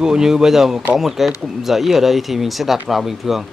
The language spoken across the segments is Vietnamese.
ví dụ như bây giờ có một cái cụm giấy ở đây thì mình sẽ đặt vào bình thường.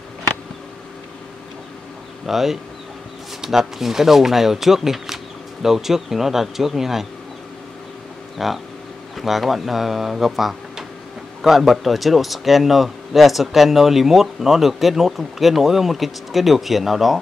Đấy. Đặt cái đầu này ở trước đi. Đầu trước thì nó đặt trước như này. Đó. Và các bạn uh, gập vào. Các bạn bật ở chế độ scanner. Đây là scanner remote. Nó được kết nối kết nối với một cái cái điều khiển nào đó.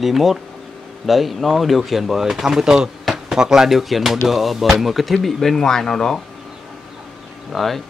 Remote. Đấy nó điều khiển bởi computer hoặc là điều khiển một điều ờ, bởi một cái thiết bị bên ngoài nào đó đấy.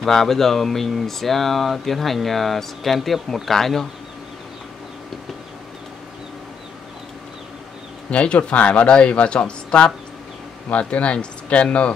Và bây giờ mình sẽ tiến hành à, scan tiếp một cái nữa. Nháy chuột phải vào đây và chọn start và tiến hành scanner.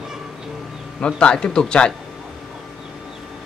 Nó tại tiếp tục chạy.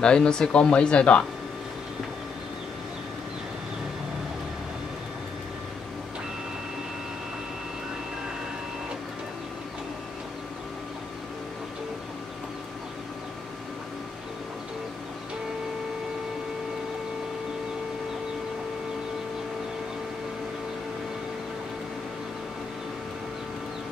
Đấy, nó sẽ có mấy giai đoạn.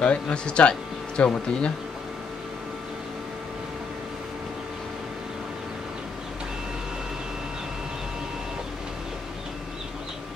Đấy nó sẽ chạy. Chờ một tí nhé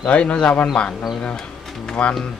đấy nó ra văn bản rồi ra văn.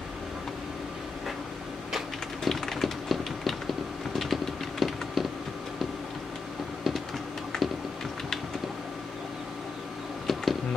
N.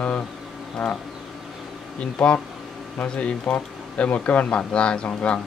À, import. Nó sẽ import. Đây một cái văn bản dài dòng rằng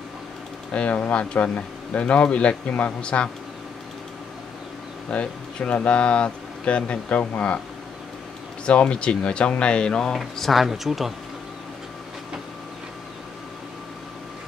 đây là văn bản chuẩn này. Đấy nó bị lệch nhưng mà không sao. Đấy chung là đã scan thành công à? do mình chỉnh ở trong này nó sai một chút thôi,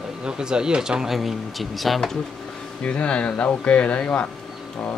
đấy, do cái giấy ở trong này mình chỉnh sai một chút. Như thế này là đã ok rồi đấy các bạn. Đó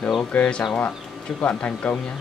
được ok chào các bạn. Chúc các bạn thành công nhé.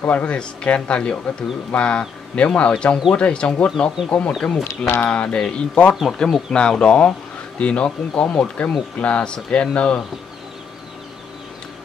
Các bạn có thể scan tài liệu các thứ và nếu mà ở trong Word đây, trong Word nó cũng có một cái mục là để import một cái mục nào đó, thì nó cũng có một cái mục là scanner.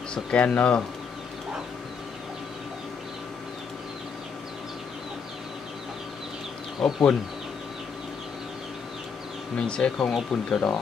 Scanner. Open. Mình sẽ không open kiểu đó.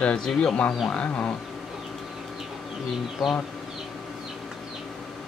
Để dữ liệu mã hóa import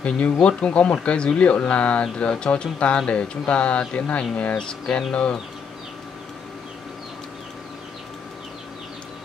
hình như Word cũng có một cái dữ liệu là cho chúng ta để chúng ta tiến hành ờ, scanner.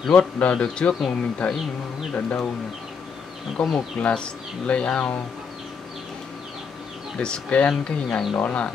Luốt ờ, được trước mà mình thấy, nhưng không biết ở đâu nhỉ? Nó có một là layout. Để scan cái hình ảnh đó lại.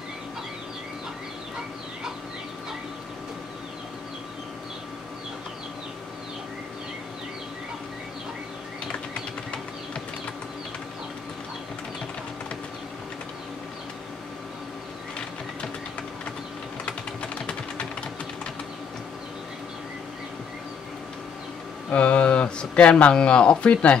Uh, scan bằng uh, Office này.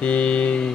Thì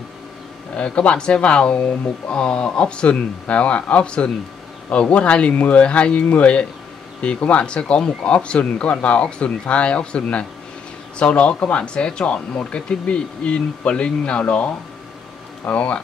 uh, các bạn sẽ vào mục uh, option phải không ạ? Option. Ở Word 2010 2010 ấy thì các bạn sẽ có mục option. Các bạn vào option file option này. Sau đó các bạn sẽ chọn một cái thiết bị in plink nào đó phải không ạ?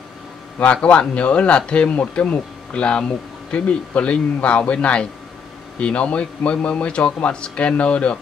Và các bạn nhớ là thêm một cái mục là mục thiết bị plink vào bên này thì nó mới mới mới mới cho các bạn scanner được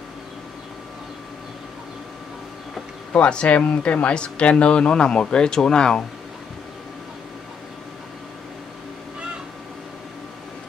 các bạn xem cái máy scanner nó nằm ở cái chỗ nào?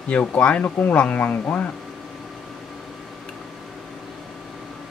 Nhiều quái nó cũng loằng ngoằng quá.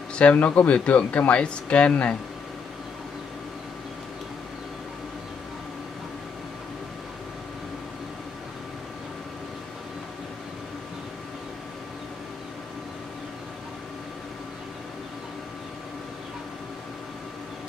Xem nó có biểu tượng cái máy scan này.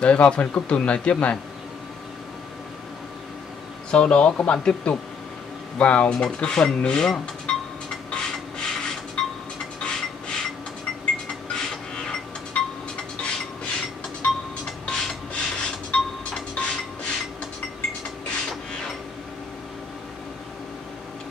Đấy vào phần cúp tùn này tiếp này. Sau đó các bạn tiếp tục vào một cái phần nữa.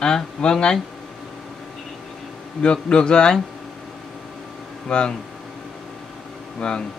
À vâng anh. Được được rồi anh. Vâng. Vâng.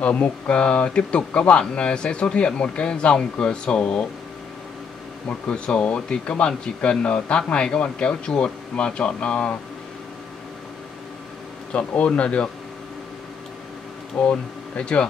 Ở mục uh, tiếp tục các bạn ờ, sẽ xuất hiện một cái dòng cửa sổ. Một cửa sổ thì các bạn chỉ cần ờ, ở tác này các bạn kéo chuột và chọn uh, chọn ôn là được. Ôn thấy chưa?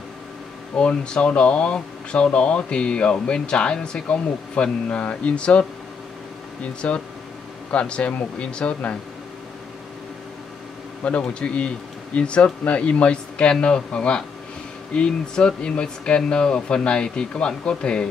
Ôn sau đó sau đó thì ở bên trái nó sẽ có một phần uh, insert. Insert. Các bạn xem mục insert này. Bắt đầu bằng chữ y insert uh, image scanner phải không ạ? Insert image scanner ở phần này thì các bạn có thể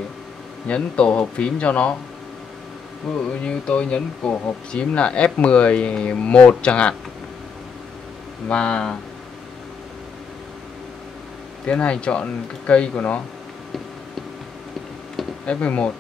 nhấn tổ hợp phím cho nó. Ví dụ như tôi nhấn tổ hợp phím là F11 chẳng hạn. Và tiến hành chọn cái cây của nó. F11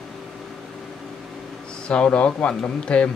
sau đó các bạn bấm thêm.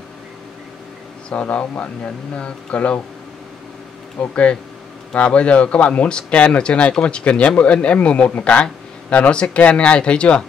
Sau đó các bạn nhấn uh, close. Ok và bây giờ các bạn muốn scan ở trên này, các bạn chỉ cần nhấn F11 một cái là nó sẽ scan ngay, thấy chưa?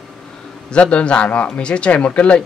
Rất đơn giản họ mình sẽ chèn một cái lệnh.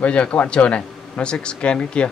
Bây giờ các bạn chờ này, nó sẽ scan cái kia.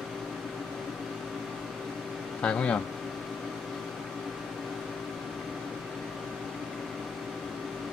Phải không nhỉ?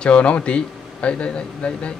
Chờ nó một tí. Đấy đấy đấy đấy đấy.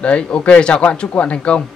Đấy, ok, chào các bạn, chúc các bạn thành công.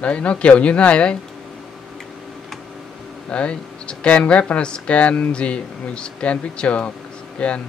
Đấy, nó kiểu như thế này đấy đấy, scan web hay là scan gì? Mình scan picture, scan.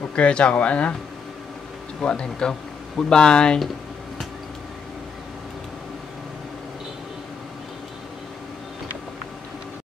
Ok, chào các bạn nhé. Chúc các bạn thành công. Goodbye.